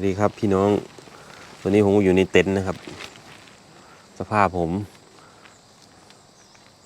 สวัสดีครับพี่น้องวันนี้ผมอยู่ในเต็นท์นะครับ สภาพผม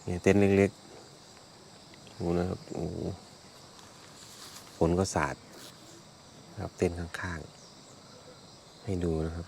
เนี่ยเต็นท์เล็กๆดูนะครับโอ้ฝนก็สาดครับเต็นท์ข้างๆ ให้ดูนะครับ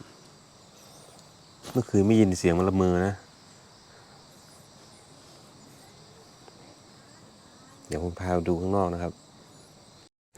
เมื่อคืนไม่ยินเสียงมันละเมอนะ เดี๋ยวผมพาดูข้างนอกนะครับ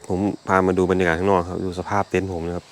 ผมพามาดูบรรยากาศข้างนอกครับ ดูสภาพเต็นท์ผมนะครับ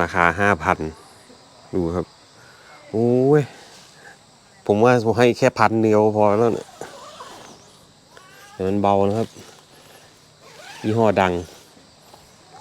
ราคาห้าพันดูครับ โอ้ย ผมว่าผมให้แค่พันเดียวพอแล้วเนี่ยแต่มันเบานะครับ ยี่ห้อดัง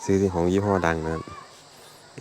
ซื้อที่ของยี่ห้อดังนะครับ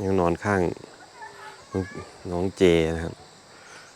ยังนอนข้างน้องเจนะครับ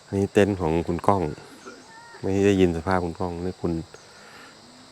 อันนี้เต็นท์ของคุณก้อง ไม่ได้ยินสภาพคุณก้องนี่คุณ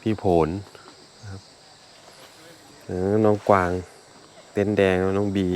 พี่โผลนะครับน้องกวาง เต็นท์แดงแล้วน้องบี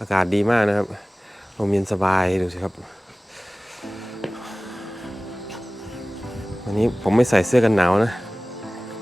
อากาศดีมากนะครับลมเย็นสบายดูสิครับ วันนี้ผมไม่ใส่เสื้อกันหนาวนะ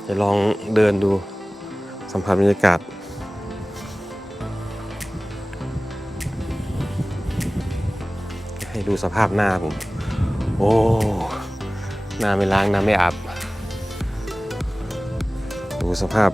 จะลองเดินดูสัมผัสบรรยากาศให้ดูสภาพหน้าผม โอ้หน้าไม่ล้างหน้าไม่อาบ ดูสภาพ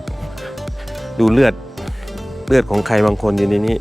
ดูเลือด เลือดของใครบางคนอยู่ในนี้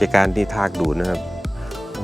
เกิดจาการที่ทากดูดนะครับ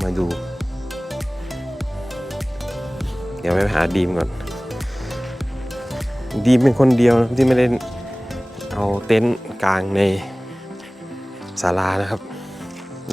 มาดู เดี๋ยวไปหาดีมก่อน ดีมเป็นคนเดียวนะที่ไม่ได้เอาเต็นท์กลางในศาลานะครับ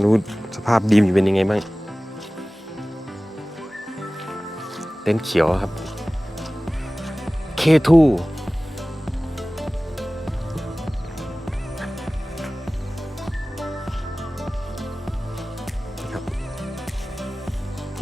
รู้สภาพดีมอยู่เป็นยังไงบ้าง เต็นท์เขียวครับ K2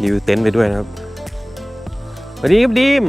รีวิวเต็นท์ไปด้วยนะครับสวัสดีครับดีม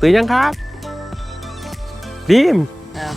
ตื่นยังครับ ดีมครับ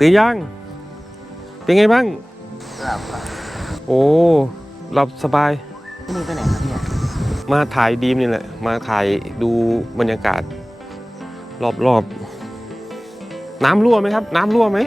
ตื่นยัง เป็นไงบ้าง หลับครับโอ้หลับสบายพี่นี่ไปไหนครับเนี่ยมาถ่ายดีมนี่แหละ มาถ่ายดูบรรยากาศ รอบๆ น้ำรั่วไหมครับ น้ำรั่วไหม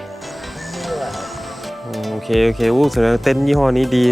โอเค โอเคอู้แสดงว่าเต็นท์ยี่ห้อนี้ดี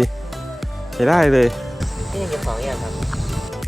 ใช้ได้เลย พี่เก็บของยังครับ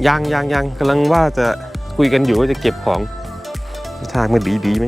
ยังยังยังกำลังว่าจะคุยกันอยู่ว่าจะเก็บของทากมันดีดีไหม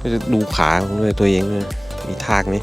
ก็จะดูขาของเลยตัวเองเลยมีทากไหม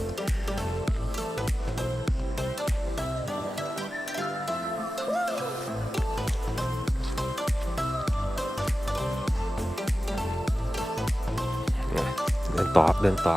เดินต่อเดินต่อ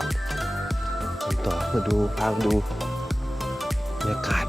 เดินต่อมาดูพามาดูบรรยากาศ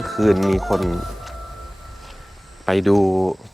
มื่อคืนมีคน ไปดู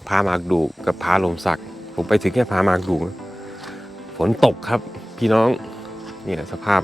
พาหมากดูกกับพาลมสัก ผมไปถึงแค่พาหมากดูกฝนตกครับ พี่น้องนี่แหละสภาพ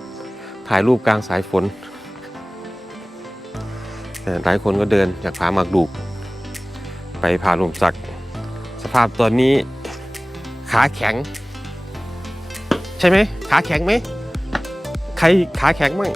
ถ่ายรูปกลางสายฝนแต่หลายคนก็เดินจากพาหมากดูก ไปพาลมสัก สภาพตอนนี้ขาแข็ง ใช่ไหมขาแข็งไหมใครขาแข็งมั่ง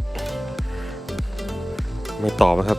ไม่ตอบนะครับ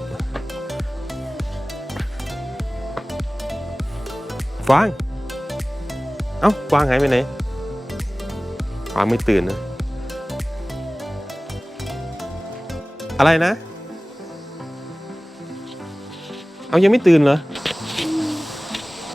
กวาง เอ้ากวางหายไปไหนกวางไม่ตื่นนะ อะไรนะ เอายังไม่ตื่นเหรอ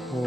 โอ้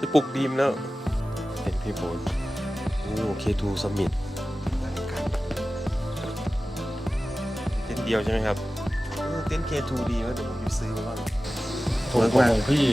จะปลุกดีมแล้วเห็นพี่โบนโอ้เคทูสมิธเต้นเดียวใช่ไหมครับ เต้นเคทูดีนะเดี๋ยวผมจะซื้อมาบ้าง ถูกกว่าของพี่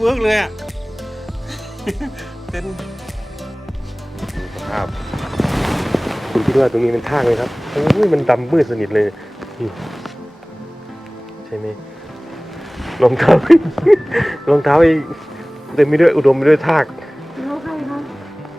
เวิร์กเลยอะเต้นดูสภาพคุณคิดว่าตรงนี้เป็นทางไหมครับโอ้ยมันดำมืดสนิทเลยนี่ใช่ไหมรองเท้ารองเท้าไอ้เต็มไปด้วยอุดมไปด้วยทากเราใครคะ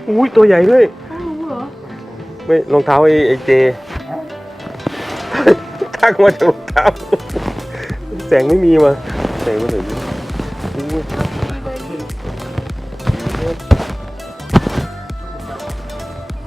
อุ้ยตัวใหญ่ด้วยไม่รู้เหรอไม่รองเท้าไอ้ไอ้เจทากมาจากรองเท้าแสงไม่มีมา แสงมาถึงอุ้ย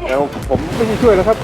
แล้วผมไม่ได้ช่วยแล้วครับ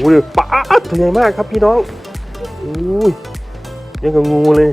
โอ้ยปลาตัวใหญ่มากครับพี่น้องอุ้ยยังกับงูเลย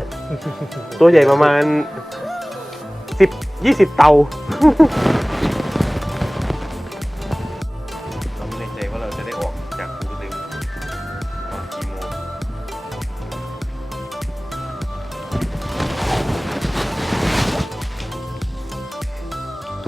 ตัวใหญ่ประมาณสิบยี่สิบเตา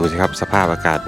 สิครับสภาพอากาศ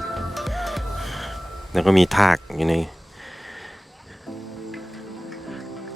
แล้วก็มีทากอยู่ใน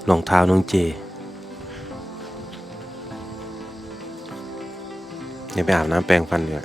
รองเท้าน้องเจเนี่ยไปอาบน้ำแปรงฟันเลย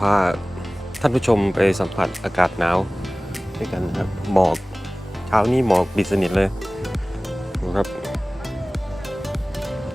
พาท่านผู้ชมไปสัมผัสอากาศหนาวด้วยกันนะครับหมอกเช้านี้หมอกปิดสนิทเลยนะครับ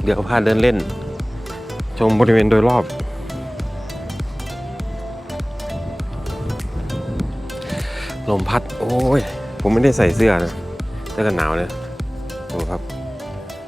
เดี๋ยวพาเดินเล่น ชมบริเวณโดยรอบ ลมพัด โอ้ย ผมไม่ได้ใส่เสื้อนะแต่ก็หนาวเลยดูครับ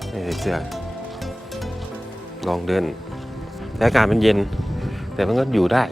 ไม่ใส่เสื้อ ลองเดินแต่อากาศมันเย็น แต่มันก็อยู่ได้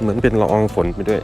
เหมือนเป็นละอองฝนไปด้วย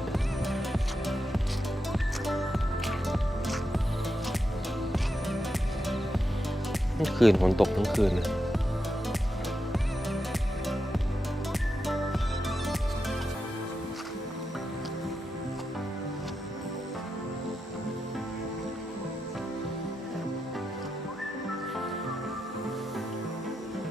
คืนฝนตกทั้งคืนนะ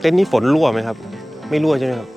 เต้นท์นี้ฝนรั่วไหมครับ ไม่รั่วใช่ไหมครับ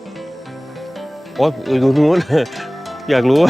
โอ้ยออดูนู้น อยากรู้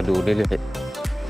าดูเรื่อย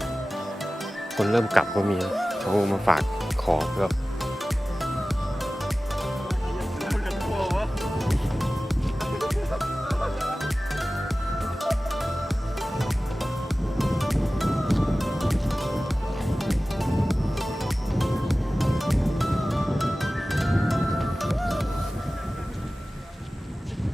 ๆคนเริ่มกลับก็มีเขามาฝากของแล้ว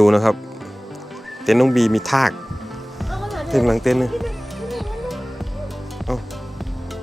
ดูนะครับ เต็นท์น้องบีมีทากเต็มหลังเต็นท์เลยเอา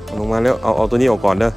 เอาลงมาแล้วเอาเอาตัวนี้ออกก่อนเด้อ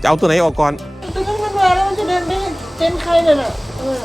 จะเอาตัวไหนออกก่อนตัวนั้นมันมาแล้วมันจะเดินไปเต็นท์ใครน่ะน่ะเออ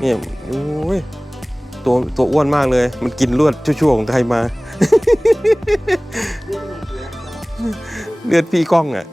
เนี่ยโอ้ยตัวตัวอ้วนมากเลย มันกินเลือดชั่วๆของไทยมา เลือดพี่ก้องอะ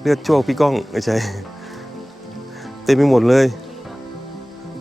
เลือดชั่วพี่ก้องไม่ใช่เต็มไปหมดเลย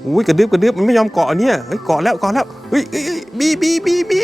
อุ้ยกระดึบกระดึบมันไม่ยอมเกาะเนี่ยเฮ้ยเกาะแล้วเกาะแล้วเฮ้ยเฮ้ยเฮ้ยบีบีบีบี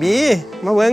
บีมาเบิง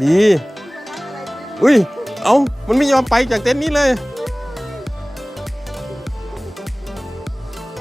บีอุ้ยเอามันไม่ยอมไปจากเต็นท์นี้เลย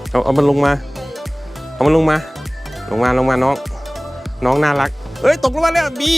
เอาเอามันลงมา เอามันลงมา ลงมาลงมาน้อง น้องน่ารักเฮ้ยตกลงมาแล้วบี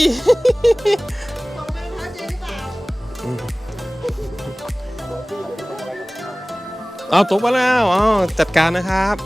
เอาตกมาแล้วอ๋อจัดการนะครับ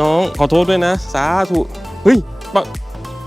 น้องขอโทษด้วยนะ สาธุเฮ้ยปะ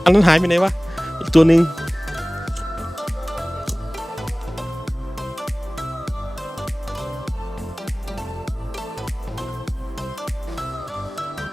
อันนั้นหายไปไหนวะอีกตัวหนึ่ง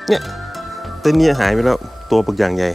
เนี่ยเต้นเนี่ยหายไปแล้วตัวปึกอย่างใหญ่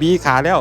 บีขาแล้ว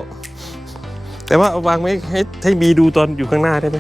แต่ว่าเอาวางไว้ให้ให้บีดูตอนอยู่ข้างหน้าได้ไหม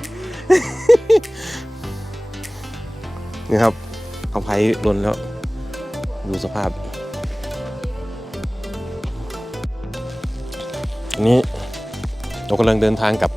นี่ครับเขาไพ่ลนแล้ว ดูสภาพ อันนี้เรากำลังเดินทางกลับ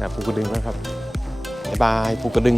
จากภูกระดึงนะครับบ๊ายบายภูกระดึง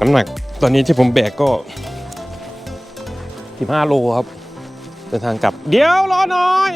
น้ำหนักตอนนี้ที่ผมแบกก็ 15 โลครับ เดินทางกลับ เดี๋ยวรอหน่อย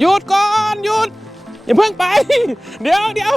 หยุดก่อนหยุด อย่าเพิ่งไป เดี๋ยวเดี๋ยว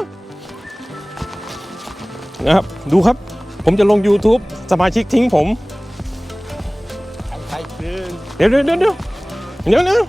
นะครับ ดูครับ ผมจะลง YouTube สมาชิกทิ้งผมใครคืนเดี๋ยวเดี๋ยวเดี๋ยวเดี๋ยวเดี๋ยว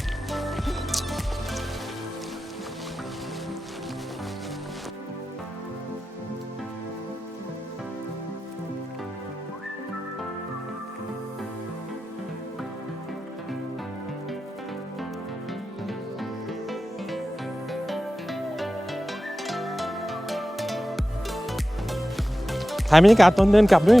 ถ่ายบรรยากาศตอนเดินกลับด้วย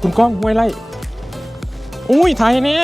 คุณก้องห้วยไล่อุ้ยถ่ายนี่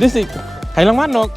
ดิสิถ่ายรางวัลดอก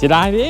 จะได้ดิ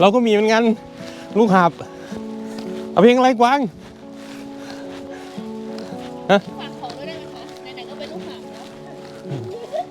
เราก็มีเหมือนกัน ลูกหาบเอาเพลงอะไรกวางฝากของด้วยได้ไหมคะไหนๆก็เป็นลูกหาบแล้ว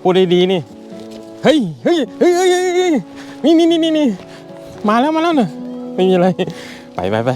พูดดีๆนี่ เฮ้ยเฮ้ยเฮ้ยเฮ้ยเฮ้ยเฮ้ยนี่นี่นี่นี่นี่มาแล้วมาแล้วเน่ะไม่มีอะไร ไปไปไป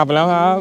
ลับแล้วครับ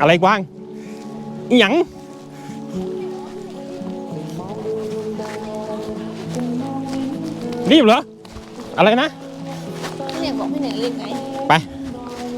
อะไรกว้าง อหยังรีบเหรอ อะไรนะ พี่เน่งบอกพี่เน่งรีบไงไป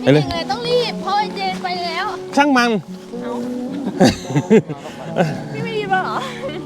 ไปพี่เลเน่ย งเลยต้องรีบเพราะไอ้เจนไปแล้ว ช่างมันพี่ไม่รีบแล้วเหรอ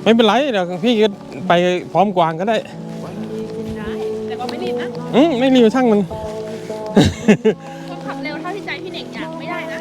ไม่เป็นไรเดี๋ยวพี่ก็ไปพร้อมกวางก็ได้ ได้แต่ก็ไม่รีบนะอืมไม่รีบช่างมัน ต้องขับเร็วเท่าที่ใจพี่เน่งอยากไม่ได้นะ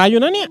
ถ่ายอยู่นะเนี่ย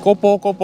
โกโปโกโป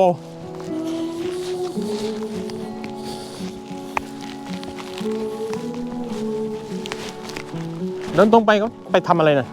เดินตรงไปก็ไปทำอะไรนะ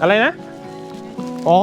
อะไรนะ อ๋อ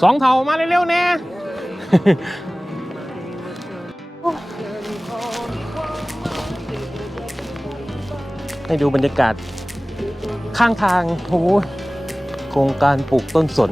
สองเท่ามาเร็วๆแน่ให้ดูบรรยากาศข้างทางโอ้โหโครงการปลูกต้นสน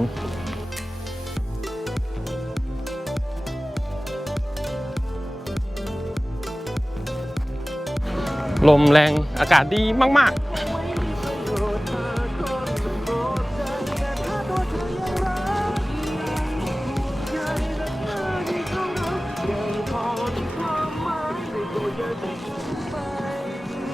ลมแรงอากาศดีมาก ๆ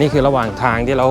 นี่คือระหว่างทางที่เรา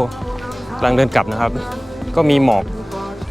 กำลังเดินกลับนะครับ ก็มีหมอก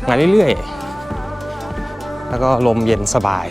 มาเรื่อยๆ แล้วก็ลมเย็นสบาย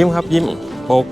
ยิ้มครับยิ้มโอบ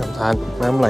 น้ำทานน้ำไหล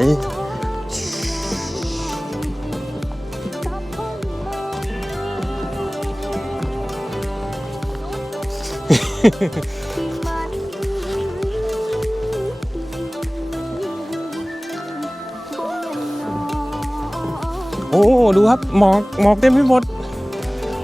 โอ้ ดูครับ หมอก หมอกเต็มไปหมด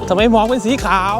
ทำไมหมอกเป็นสีขาว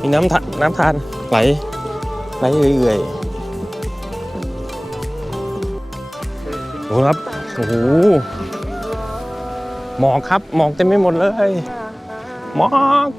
มีน้ำทะน้ำทานไหลไหลเอื่อยๆโอ้ครับ โอ้โห หมอกครับ หมอกเต็มไปหมดเลย หมอก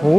โอ้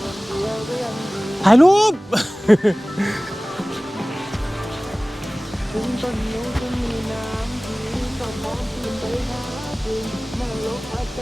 ถ่ายรูป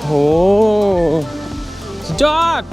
โหสุดยอด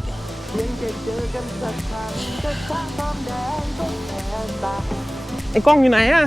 ไอ้กล้องอยู่ไหนอะ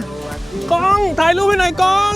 กล้องถ่ายรูปให้หน่อยกล้อง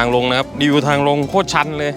ทางลงนะครับ รีวิวทางลงโคตรชันเลย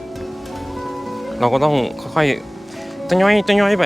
เราก็ต้องค่อยๆตะย้อยตะย้อยไป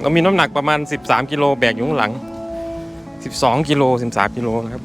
เรามีน้ำหนักประมาณ 13 กิโลแบกอยู่ข้างหลัง 12 กิโล 13 กิโลนะครับ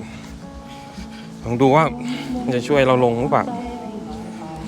ลองดูว่าจะช่วยเราลงหรือเปล่า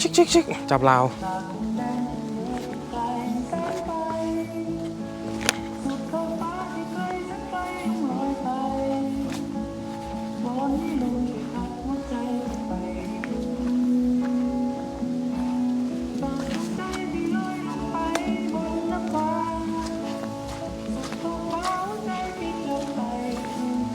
ชิกชิกชิกจับราว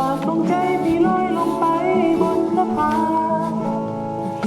ฝากดวงใจพี่ลอยลงไปบนนภา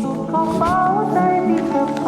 สุดขอบฟ้าใจพี่เธอไป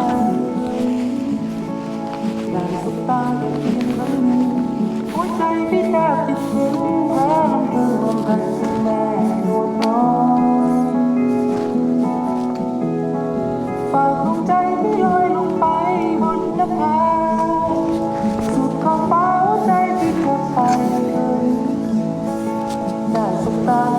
อากสุดตาเพียงครั้หัวใจพี่แทบติดถึงแพ้น้ำเธอรวม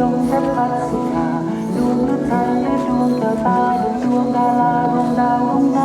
จมแทบพัสสุดาดวงฤทัยและดวงแก้วตาดวงดวงดาราดวงดาวดวงไหน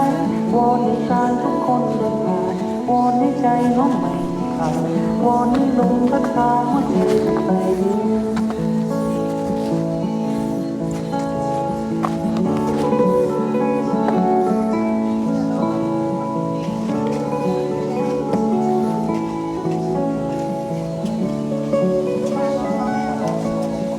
วอนให้ชารทุกคนเดินผ่านวอนให้ใจน้องไม่ขาวอนให้ลมพัดพาหัวใจไป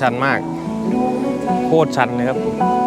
ชันมาก โคตรชันเลยครับตา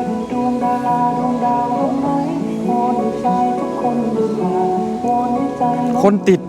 ด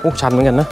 โอ้ชันเหมือนกันนะ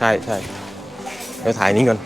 ใช่ใช่เดี๋ยวถ่ายนี้ก่อน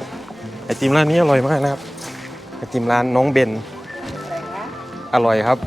ไอติมร้านนี้อร่อยมากนะครับไอติมร้านน้องเบนอร่อยครับ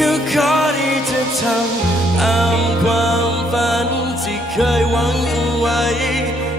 คือขอที่จะทำอามความฝันที่เคยหวังเอาไว้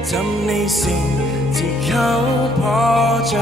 ทำในสิ่งที่เขาพอใจ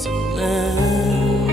เท่านั้น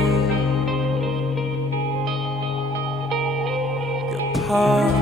ก็พอ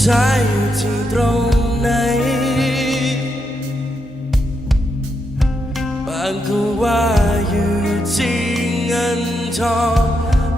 สุดท้ายอยู่ที่ตรงไหน บางก็ว่าอยู่ที่เงินทอง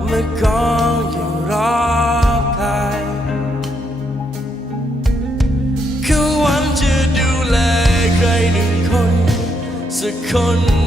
เมื่อกองอยู่รอบกายเขาหวังจะดูแลใครหนึ่งคน สักคน